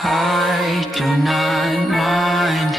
I do not mind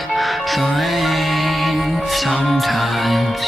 the rain sometimes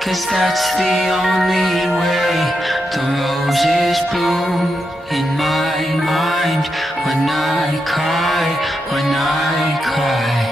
Cause that's the only way the roses bloom in my mind When I cry, when I cry.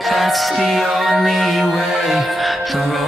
That's the only way the roses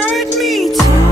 hurt me too.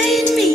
find me.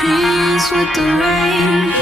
Peace with the rain.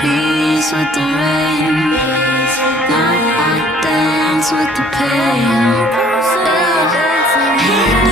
Peace with the rain. Now I dance with the pain. Yeah.